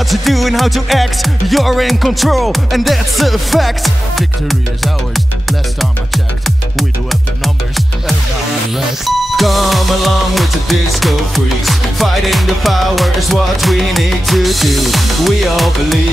What to do and how to act. You're in control, and that's a fact. Victory is ours. Last time I checked, we do have the numbers and I'm. Come along with the disco freaks. Fighting the power is what we need to do. We all believe.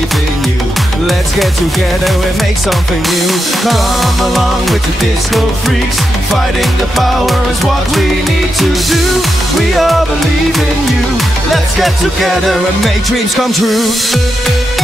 Let's get together and make something new. Come along with the disco freaks. Fighting the power is what we need to do. We all believe in you. Let's get together and make dreams come true.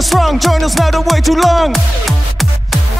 Are strong. Join us now, the way too long.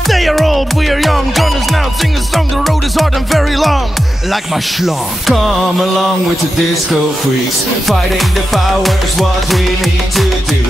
They are old, we are young. Join us now, sing a song. The road is hard and very long. Like my schlong. Come along with the disco freaks. Fighting the power is what we need to do.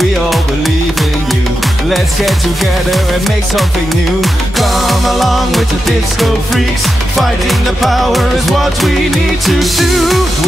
We all believe in you. Let's get together and make something new. Come along with the disco freaks. Fighting the power is what we need to do.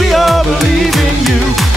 We all believe in you.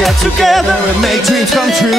Get together and make dreams come true.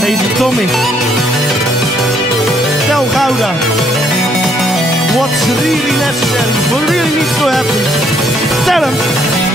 Deze Tommy. Tell Gouda. What's really necessary? What really needs to happen? Tell him.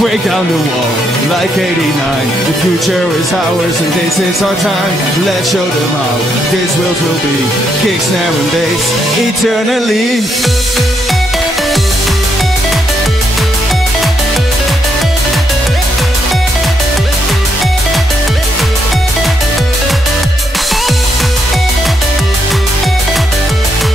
Break down the wall like 89. The future is ours and this is our time. Let's show them how this world will be. Kick, snare, and bass eternally.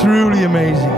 Truly amazing.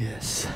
Yes.